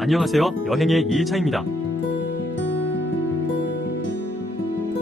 안녕하세요. 여행의 2일차입니다.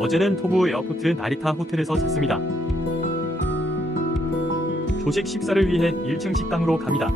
어제는 토부 에어포트 나리타 호텔에서 잤습니다. 조식 식사를 위해 1층 식당으로 갑니다.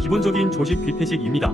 기본적인 조식 뷔페식입니다.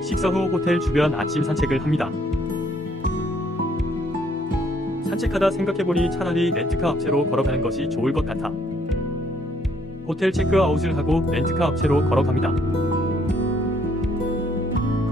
식사 후 호텔 주변 아침 산책을 합니다. 산책하다 생각해보니 차라리 렌트카 업체로 걸어가는 것이 좋을 것 같아. 호텔 체크아웃을 하고 렌트카 업체로 걸어갑니다.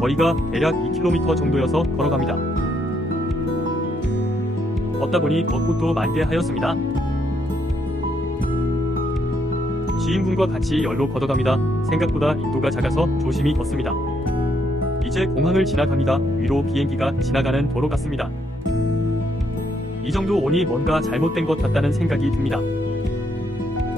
거리가 대략 2km 정도여서 걸어갑니다. 걷다 보니 벚꽃도 만개하였습니다. 지인분과 같이 열로 걷어갑니다. 생각보다 인도가 작아서 조심히 걷습니다. 이제 공항을 지나갑니다. 위로 비행기가 지나가는 도로 같습니다. 이 정도 오니 뭔가 잘못된 것 같다는 생각이 듭니다.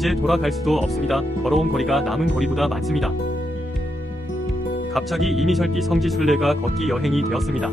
이제 돌아갈 수도 없습니다. 걸어온 거리가 남은 거리보다 많습니다. 갑자기 이니셜기 성지순례가 걷기 여행이 되었습니다.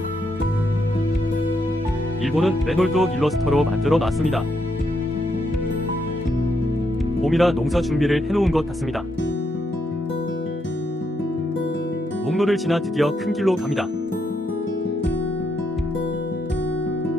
일본은 레놀도 일러스터로 만들어 놨습니다. 봄이라 농사 준비를 해놓은 것 같습니다. 목로를 지나 드디어 큰 길로 갑니다.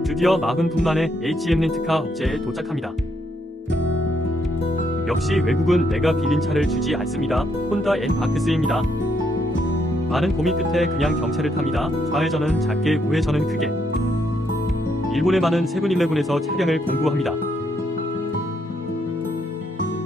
드디어 40분 만에 HM 렌트카 업체에 도착합니다. 역시 외국은 내가 빌린 차를 주지 않습니다. 혼다 앤 바크스입니다. 많은 고민 끝에 그냥 경차를 탑니다. 좌회전은 작게 우회전은 크게. 일본의 많은 세븐일레븐에서 차량을 공부합니다.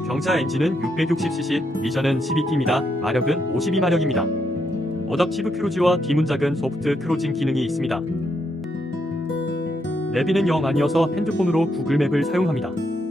경차 엔진은 660cc, 미전은 12T입니다. 마력은 52마력입니다. 어답티브 크루즈와 뒤문작은 소프트 크루징 기능이 있습니다. 내비는 영 아니어서 핸드폰으로 구글맵을 사용합니다.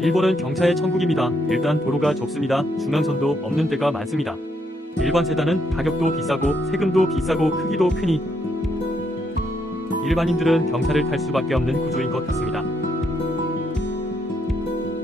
일본은 경차의 천국입니다. 일단 도로가 좁습니다. 중앙선도 없는 데가 많습니다. 일반 세단은 가격도 비싸고 세금도 비싸고 크기도 크니 일반인들은 경차를 탈 수밖에 없는 구조인 것 같습니다.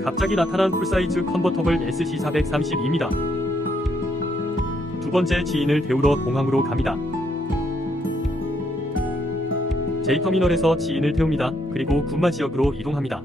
갑자기 나타난 풀사이즈 컨버터블 SC430입니다. 두 번째 지인을 데우러 공항으로 갑니다. J터미널에서 지인을 태웁니다. 그리고 군마 지역으로 이동합니다.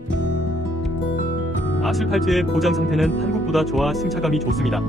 아스팔트의 포장 상태는 한국보다 좋아 승차감이 좋습니다.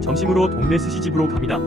점심으로 동네 스시집으로 갑니다.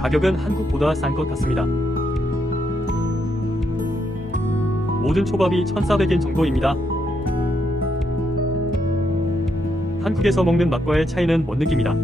가격은 한국보다 싼 것 같습니다. 모든 초밥이 1,400엔 정도입니다. 한국에서 먹는 맛과의 차이는 못 느낍니다.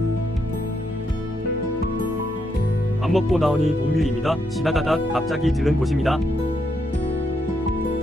밥 먹고 나오니 동묘입니다. 지나가다 갑자기 들른 곳입니다.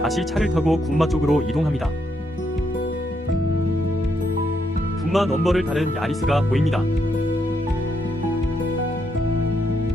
다시 차를 타고 군마 쪽으로 이동합니다. 군마 넘버를 다른 야리스가 보입니다.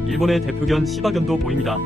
일본의 대표견 시바견도 보입니다.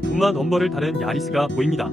군마 넘버를 다른 야리스가 보입니다.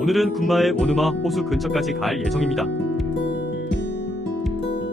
오늘은 군마의 오누마 호수 근처까지 갈 예정입니다.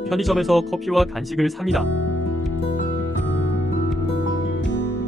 편의점에서 커피와 간식을 삽니다.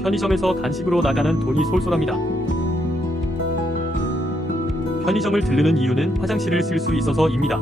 편의점에서 간식으로 나가는 돈이 솔솔합니다. 편의점을 들르는 이유는 화장실을 쓸 수 있어서입니다.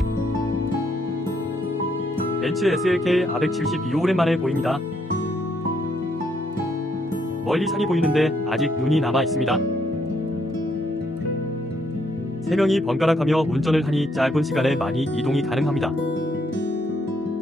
벤츠 SLK R172 오랜만에 보입니다. 멀리 산이 보이는데 아직 눈이 남아 있습니다. 세 명이 번갈아 가며 운전을 하니 짧은 시간에 많이 이동이 가능합니다.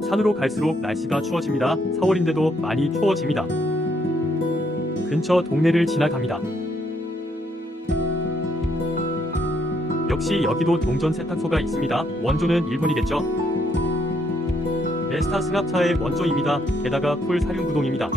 산으로 갈수록 날씨가 추워집니다. 4월인데도 많이 추워집니다. 근처 동네를 지나갑니다. 역시 여기도 동전 세탁소가 있습니다. 원조는 일본이겠죠. 에스타 승합차의 원조입니다. 게다가 풀 사륜구동입니다.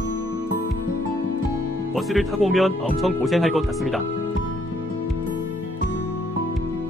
버스를 타고 오면 엄청 고생할 것 같습니다.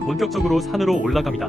본격적으로 산으로 올라갑니다.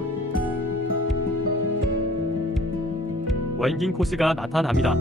와인딩 코스가 나타납니다.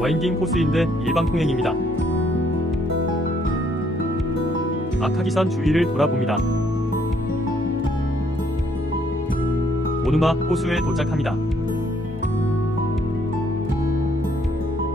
와인딩 코스인데 일방 통행입니다. 아카기산 주위를 돌아봅니다. 오누마 호수에 도착합니다.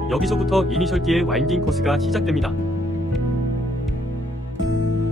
여기서부터 이니셜기의 와인딩 코스가 시작됩니다.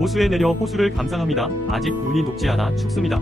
호수에 내려 호수를 감상합니다. 아직 눈이 녹지 않아 춥습니다.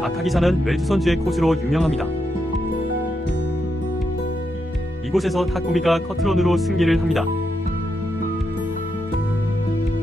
아카기산은 웰드선주의 코스로 유명합니다. 이곳에서 타쿠미가 커트런으로 승리를 합니다.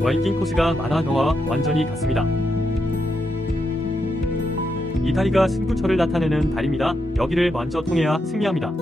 와이킹 코스가 영화와 완전히 같습니다. 이 다리가 승부처를 나타내는 다리입니다. 여기를 먼저 통해야 승리합니다.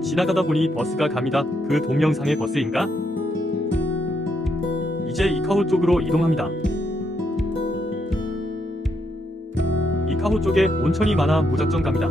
지나가다 보니 버스가 갑니다. 그 동영상의 버스인가? 이제 이카호 쪽으로 이동합니다. 이카호 쪽에 온천이 많아 무작정 갑니다.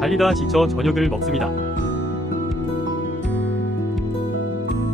달리다 지쳐 저녁을 먹습니다.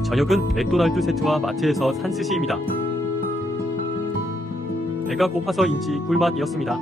저녁은 맥도날드 세트와 마트에서 산 스시입니다. 배가 고파서인지 꿀맛이었습니다.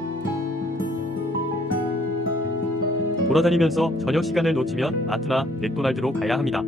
돌아다니면서 저녁 시간을 놓치면 마트나 맥도날드로 가야 합니다.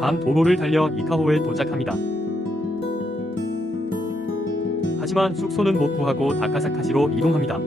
밤 도로를 달려 이카호에 도착합니다. 하지만 숙소는 못 구하고 다카사카시로 이동합니다.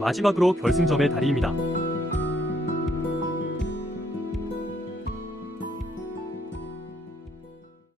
마지막으로 결승점의 다리입니다.